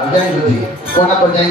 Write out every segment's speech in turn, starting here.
अब जाए जी कोना पर जाए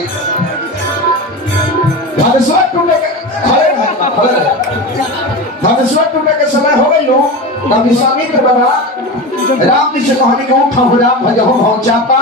धनुष्वा टूटे के खड़े रहे, खड़े रहे। के समय हो गई हो तब विश्वामित्र बाबा राम जी से कहने के उठा हो राम भजहो भव चापा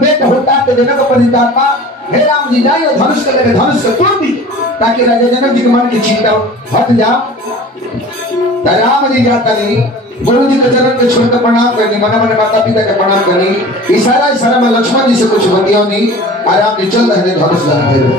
बेट होता ते जनक परितापा हे राम जी जाइए धनुष के लगे धनुष के तोड़ दी ताकि राजा जनक जी के मन की चिंता हट जा तो राम जी जाता नहीं गुरु जी के चरण पे छोड़ के प्रणाम करनी मना मन माता पिता के प्रणाम करनी। इशारा इशारा में लक्ष्मण जी से कुछ बतिया नहीं आराम जी चल रहे धनुष लगाते हुए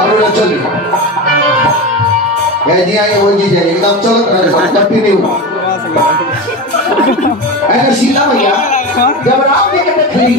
और वो चल। गए जी आए वो जी जाए एकदम चल रहे कंटिन्यू अरे शीला भैया जब राम जी के देखली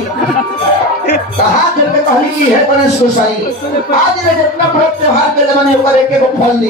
कहा दिन में कहली की है गणेश गोसाई? आज रे जितना पर्व त्योहार के जमाने ऊपर एक एक फल दी।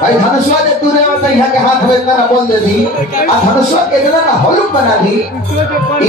भाई धनुषवा जे तूने और यहाँ के हाथ में इतना बोल दे दी आ धनुषवा के इतना ना हलुक बना दी,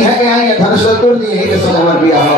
यह के आएँगे धनुषवा तोड़ दिए, यही के समय हमारे बियाह हो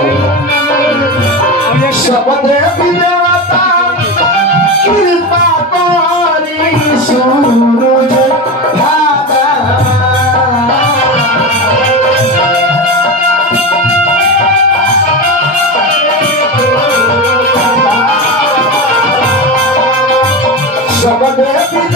शपथ पिता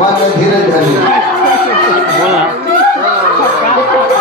धीरे धीरे। बोलना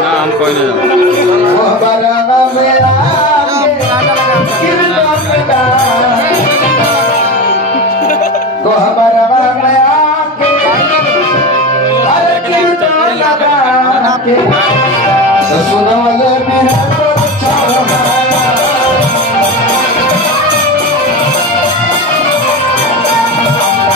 ना हम कोई नहीं वो बरवा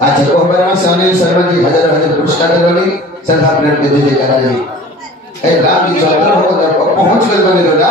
हमारे सामने शर्मा जी हज़ार हज़ार पुरस्कार दिलोनी श्रद्धा प्रेम के जय जयकार जी ए राम जी चौधर हो जब पहुँच गए बने रोजा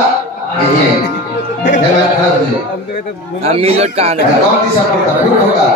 ये ये मैं खड़ा हो जाए हम मिलट कहाँ अच्छा, कौन सी सपोर्ट कर रुक होगा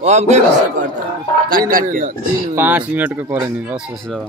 वो अब के बस करता काट काट के पाँच मिनट के करे नहीं बस बस ज़्यादा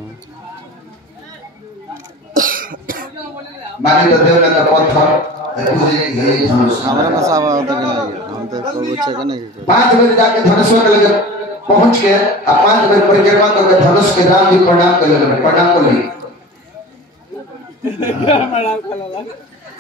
मानी तो देवना का पत्थर पूजे ये धनुष हमारा मसावा होता कि पाँच बजे जाके धनुष के लगे। पहुँच के आ पाँच बजे परिक्रमा करके धनुष के राम जी प्रणाम कर लगे। प्रणाम कर ली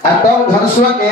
आ तब धनुषवा के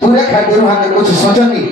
तुरे खातिर वहाँ के कुछ सोचनी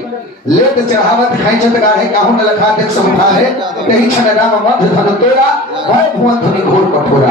लेत चढ़ावत खाई छत गाहे काहू न लखा देख समझा है। कहीं छन राम मध्य धनु तोरा भय भुवन धुनि घोर कठोरा।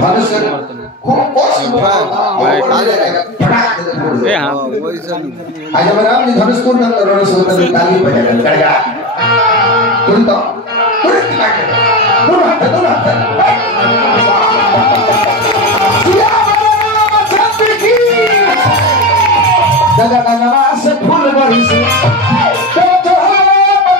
धनुष के खूब कोस ए हाँ वही सब आज हमारे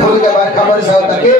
फूल के बारे खबर सब तके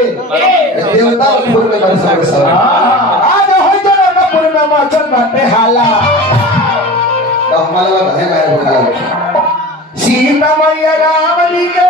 देवता फूल के बारे सब सब आज होई जरा का पूर्णिमा चल बाटे हाला। तो हमारा बात है मैं बुखा सीता मैया राम जी के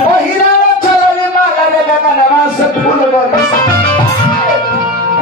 पहिरा चलल माला रे गगनवा से फूल बरस।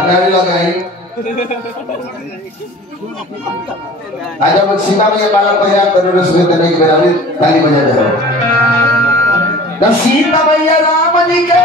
अनारी लगाई आज हम सीता मैया माला पहिरा करोड़ सुबह तने के बेरा में ताली बजा दे तो सीता मैया राम जी के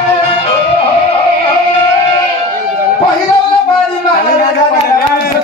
पहला बारी में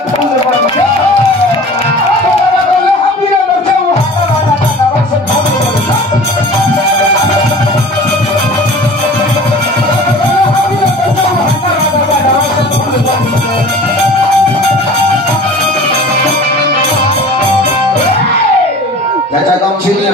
चाचा कम छीनिए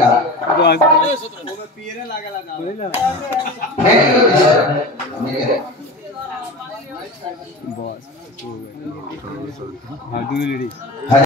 का बस हाँ दू लेडीज़